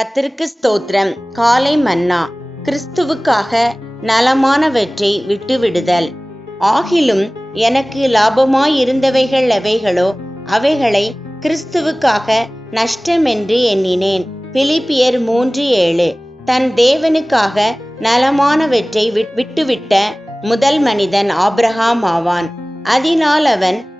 கத்திற்கு ஸ்தோத்திரம். காலை மன்னா. கிறிஸ்துவுக்காக நலமானவற்றை விட்டுவிடுதல். ஆகிலும் எனக்கு லாபமாயிருந்தவைகள் எவைகளோ அவைகளை கிறிஸ்துவுக்காக நஷ்டமென்று எண்ணினேன். பிலிப்பியர் மூன்று ஏழு. தன் தேவனுக்காக நலமானவற்றை விட்- விட்டுவிட்ட முதல் மனிதன் ஆப்ரஹாம் ஆவான். அதனால் அவன்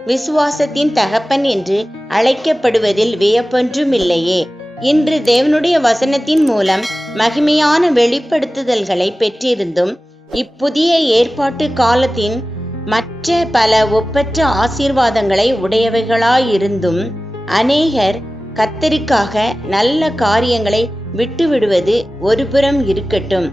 விசுவாசத்தின் தகப்பன் என்று அழைக்கப்படுவதில் வியப்பொன்றுமில்லையே. இன்று தேவனுடைய வசனத்தின் மூலம் மகிமையான வெளிப்படுத்துதல்களை பெற்றிருந்தும் இப்புதிய ஏற்பாட்டு காலத்தின் மற்ற பல ஒப்பற்ற ஆசீர்வாதங்களை உடையவைகளாயிருந்தும் அநேகர் கத்தருக்காக நல்ல காரியங்களை விட்டுவிடுவது ஒருபுறம் இருக்கட்டும்.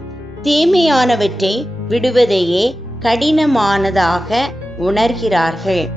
தீமையானவற்றை விடுவதையே கடினமானதாக உணர்கிறார்கள்.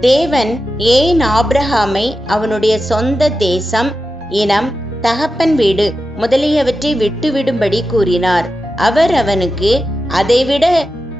தேவன் ஏன் ஆப்ரஹாமை அவனுடைய சொந்த தேசம் இனம் தகப்பன் வீடு முதலியவற்றை விட்டுவிடும்படி கூறினார். அவர் அவனுக்கு அதைவிட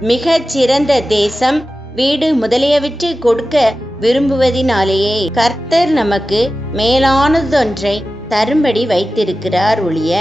மிகச் சிறந்த தேசம் வீடு முதலியவற்றை கொடுக்க விரும்புவதினாலேயே கர்த்தர் நமக்கு மேலானதொன்றை தரும்படி வைத்திருக்கிறார் ஒழிய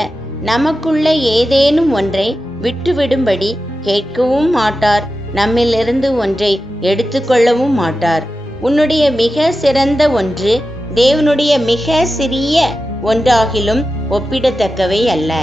நமக்குள்ள ஏதேனும் ஒன்றை விட்டுவிடும்படி கேட்கவும் மாட்டார். நம்மிலிருந்து ஒன்றை எடுத்துக்கொள்ளவும் மாட்டார். உன்னுடைய மிக சிறந்த ஒன்று தேவனுடைய மிக சிறிய ஒன்றாகிலும் ஒப்பிடத்தக்கவை அல்ல.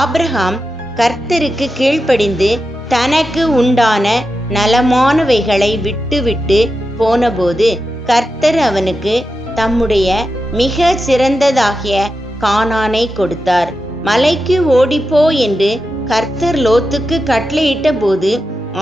ஆப்ரஹாம் கர்த்தருக்கு கீழ்ப்படிந்து தனக்கு உண்டான நலமானவைகளை விட்டுவிட்டு போனபோது கர்த்தர் அவனுக்கு தம்முடைய மிக சிறந்ததாகிய கானானை கொடுத்தார். மலைக்கு ஓடிப்போ என்று கர்த்தர் லோத்துக்கு கட்டளையிட்ட போது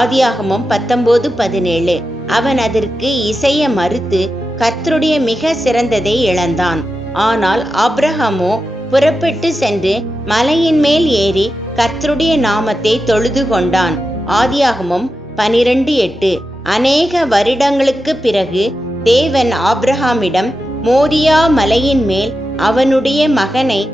ஆதியாகமம் பத்தொன்பது பதினேழு. அவன் அதற்கு இசைய மறுத்து கர்த்தருடைய மிக சிறந்ததை இழந்தான். ஆனால் ஆப்ரஹாமோ புறப்பட்டு சென்று மலையின் மேல் ஏறி கர்த்தருடைய நாமத்தை தொழுது கொண்டான். ஆதியாகமும் பனிரெண்டு எட்டு. அநேக வருடங்களுக்கு பிறகு தேவன் ஆப்ரஹாமிடம் மோரியா மலையின் மேல் அவனுடைய மகனை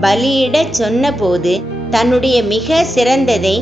பலியிடச் சொன்னபோது தன்னுடைய மிக சிறந்ததை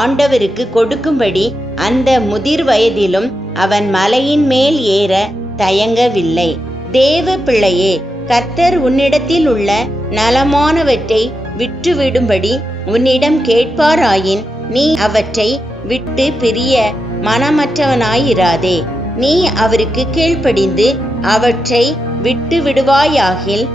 ஆண்டவருக்கு கொடுக்கும்படி அந்த முதிர் வயதிலும் அவன் மலையின் மேல் ஏற தயங்கவில்லை. தேவ பிள்ளையே கர்த்தர் உன்னிடத்தில் உள்ள நலமானவற்றை விட்டுவிடும்படி உன்னிடம் கேட்பாராயின் நீ அவற்றை விட்டு பிரிய மனமற்றவனாயிராதே. நீ அவருக்கு கீழ்ப்படிந்து அவற்றை விட்டு விடுவாயாகில்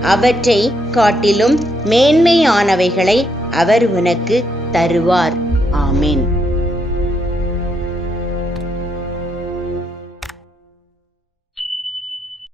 அவற்றை காட்டிலும் மேன்மையானவைகளை அவர் உனக்கு தருவார். ஆமீன்.